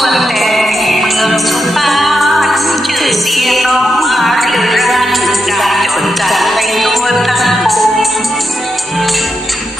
คนแต่เมืองสุพรรเสียน้องมารืรดาจดจัดไปทั่วทั้ปวง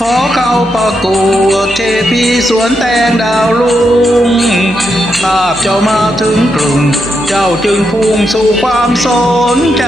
ขอเข้าประกวดเทพีสวนแตงดาวลุงลาบเจ้ามาถึงกรุง เจ้าจึงพุ่งสู่ความสนใจ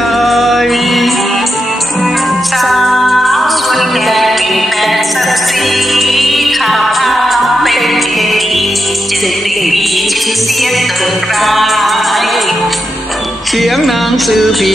เสียงนางสื่อพี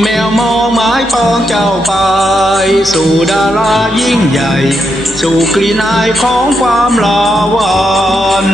แมวมองไม้ปองเจ้าไป สู่ดารายิ่งใหญ่ สู่กลีนายของความลาวัน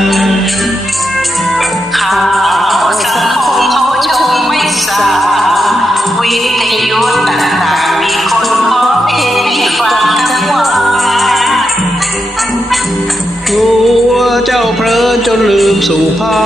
นจนลืมสู่พา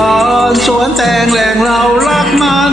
นสวนแตงแหล่งเรารักมัน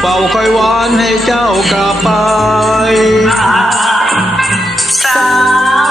เฝ้าคอยวานให้เจ้ากลับไปสา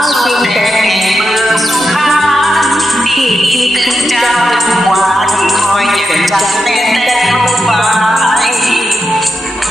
วสวยแดงเมืองสุพรรณที่คิดถึงเจ้าทุกวันคอยเก็บจับแน่แต่ลงไป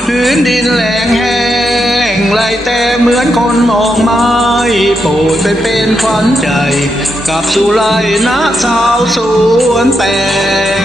พื้นดินแหลงแห้ง ไรแต่เหมือนคนมองไม้โปรดไปเป็นขวัญใจ กับสุไลนะสาวสวนแตง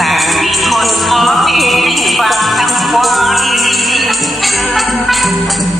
ต่างมีคนขอเพลงให้ฟังทั้งวัน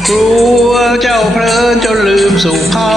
กลัวเจ้าเพลินจนลืมสุพา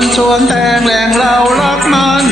นสวนแตงแหลงเรารักมัน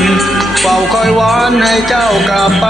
เฝ้าคอยวานให้เจ้ากลับไป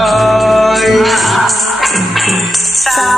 สา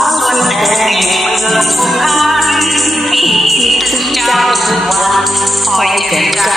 วสวนแดงเมืองสุพรรณพี่คิดถึงเจ้าทุกวันคอยเก็บใจ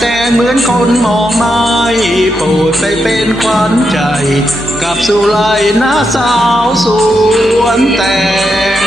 แต่เหมือนคนมองไม้โปรดไปเป็นขวัญใจ กับสุไลนะสาวสวนแตง